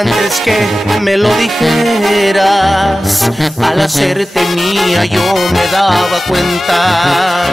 antes que me lo dijeras. Al hacerte mía yo me daba cuenta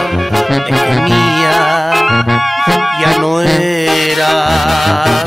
que mía ya no eras.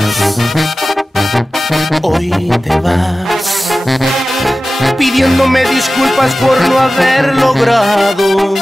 Hoy te vas pidiéndome disculpas por no haber logrado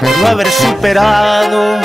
por no haber superado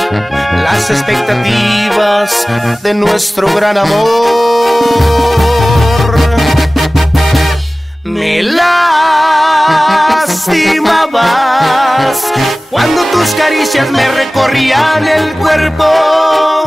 las expectativas de nuestro gran amor. Me lastimabas cuando tus caricias me recorrían el cuerpo.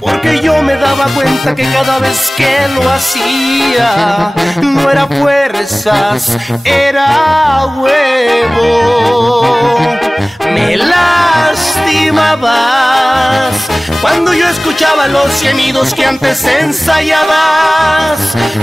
Porque yo me daba cuenta que cada vez que lo hacía no era fuerzas, era huevo. Me lastimabas cuando yo escuchaba los gemidos que antes ensayabas.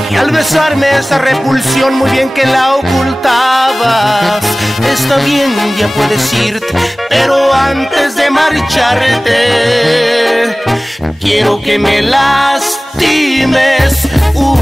Y al besarme esa repulsión muy bien que la ocultabas. Está bien, ya puedes irte, pero antes de marcharte quiero que me lastimes una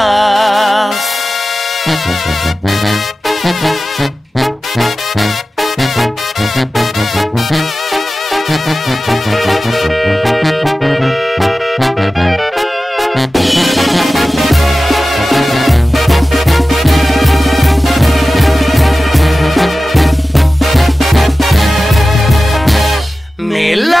Me lastimabas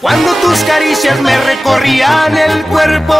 cuando tus caricias me recorrían el cuerpo.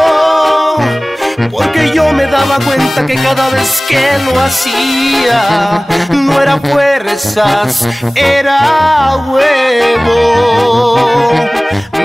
Porque yo me daba cuenta que cada vez que lo hacía no era fuerzas, era huevo.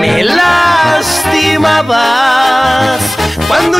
Me lastimabas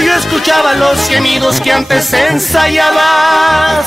yo escuchaba los gemidos que antes ensayabas.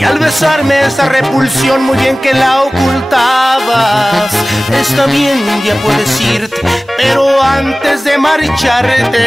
Y al besarme esa repulsión muy bien que la ocultabas. Está bien, ya puedes irte, pero antes de marcharte,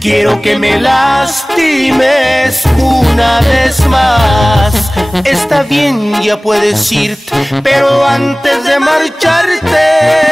quiero que me lastimes una vez más. Está bien, ya puedes irte, pero antes de marcharte,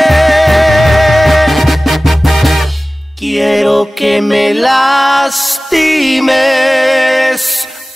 quiero que me lastimes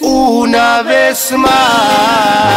una vez más.